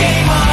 game on.